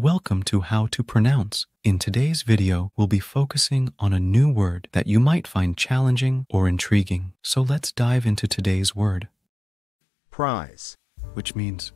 Welcome to How to Pronounce. In today's video, we'll be focusing on a new word that you might find challenging or intriguing. So let's dive into today's word, Prize. which means,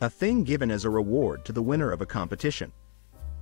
A thing given as a reward to the winner of a competition.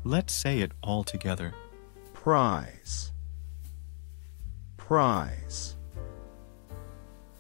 let's say it all together. Prize. Prize.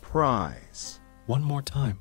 Prize. One more time.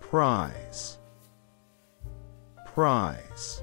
Prize. Prize.